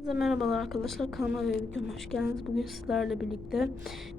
Herkese merhabalar arkadaşlar kanalıma ve videoma hoş geldiniz. Bugün sizlerle birlikte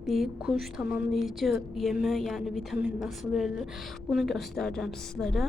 bir kuş tamamlayıcı yeme yani vitamin nasıl verilir bunu göstereceğim sizlere.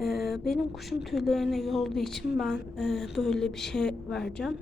Ee, benim kuşum tüylerine iyi olduğu için ben e, böyle bir şey vereceğim.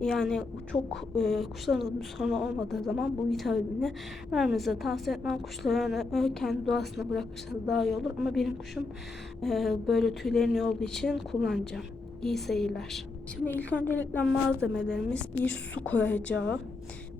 Yani çok e, kuşlarınızın bir sorunu olmadığı zaman bu vitamini vermenizi tavsiye etmem. Kuşlarını kendi doğasına bırakırsanız daha iyi olur. Ama benim kuşum e, böyle tüylerine olduğu için kullanacağım. İyi seyirler. Şimdi ilk öncelikle malzemelerimiz bir su koyacağı,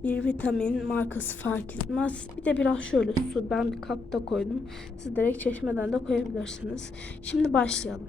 bir vitamin markası fark etmez. Bir de biraz şöyle su ben bir kapta koydum. Siz direkt çeşmeden de koyabilirsiniz. Şimdi başlayalım.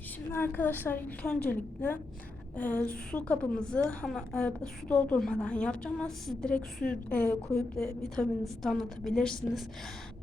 Şimdi arkadaşlar ilk öncelikle e, su kabımızı hemen e, su doldurmadan yapacağım ama siz direkt suyu e, koyup da vitamininizi damlatabilirsiniz.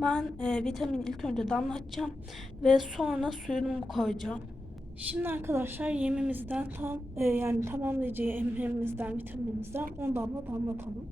Ben e, vitamin ilk önce damlatacağım ve sonra suyunu koyacağım. Şimdi arkadaşlar yemimizden tam e, yani tamamlayıcı yemimizden vitaminimizden 10 damla damlatalım.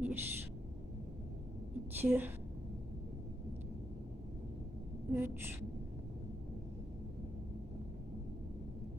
1 2 3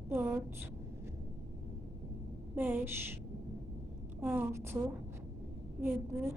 4 5 6 7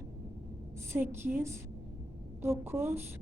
8 9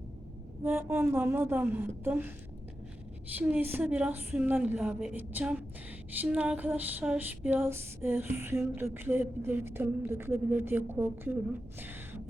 ve 10 damla damlattım. Şimdi ise biraz suyundan ilave edeceğim. Şimdi arkadaşlar biraz e, suyum dökülebilir, vitamin dökülebilir diye korkuyorum.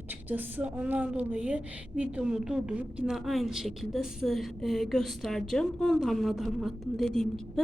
Açıkçası ondan dolayı videomu durdurup yine aynı şekilde size e, göstereceğim. 10 damla damlattım dediğim gibi.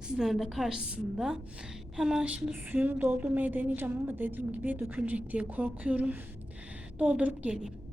Sizlerin de karşısında. Hemen şimdi suyumu doldurmayı deneyeceğim ama dediğim gibi dökülecek diye korkuyorum. Doldurup geleyim.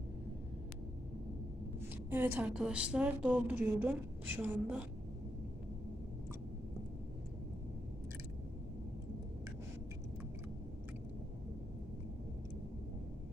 Evet arkadaşlar dolduruyorum şu anda.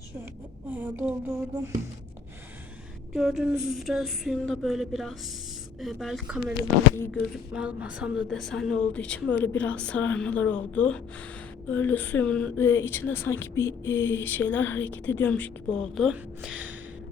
Şöyle bayağı doldurdum. Gördüğünüz üzere suyum da böyle biraz e, belki kameradan iyi gözükmez masamda desenli olduğu için böyle biraz sararmalar oldu. Böyle suyumun e, içinde sanki bir e, şeyler hareket ediyormuş gibi oldu.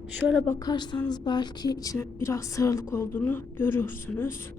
Şöyle bakarsanız belki içine biraz sarılık olduğunu görürsünüz.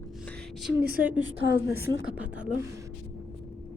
Şimdi ise üst haznesini kapatalım.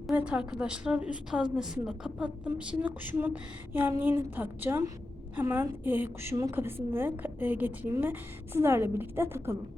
Evet arkadaşlar üst haznesini de kapattım. Şimdi kuşumun yemliğini takacağım. Hemen e, kuşumun kafesine e, getireyim ve sizlerle birlikte takalım.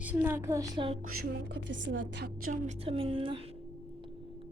Şimdi arkadaşlar kuşumun kafesine takacağım vitaminini.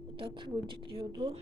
Bu da kıvırcıklıyordu.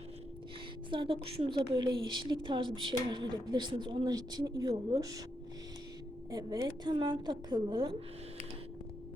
Sizler de kuşunuza böyle yeşillik tarzı bir şeyler verebilirsiniz. Onlar için iyi olur. Evet hemen takılı.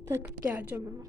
Takıp geleceğim hemen.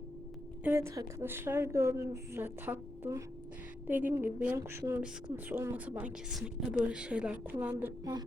Evet arkadaşlar gördüğünüz üzere taktım. Dediğim gibi benim kuşumun bir sıkıntısı olmasa ben kesinlikle böyle şeyler kullandırmam.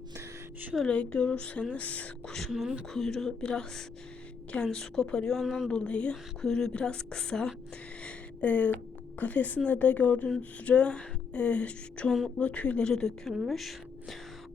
Şöyle görürseniz kuşumun kuyruğu biraz kendisi koparıyor. Ondan dolayı kuyruğu biraz kısa. Ee, kafesinde de gördüğünüz üzere e, çoğunlukla tüyleri dökülmüş.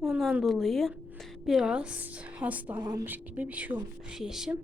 Ondan dolayı biraz hastalanmış gibi bir şey olmuş yeşim.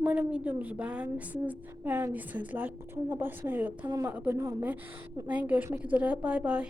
Umarım videomuzu beğenmişsiniz. Beğendiyseniz like butonuna basmayı ve kanalıma abone olmayı unutmayın. Görüşmek üzere. Bay bay.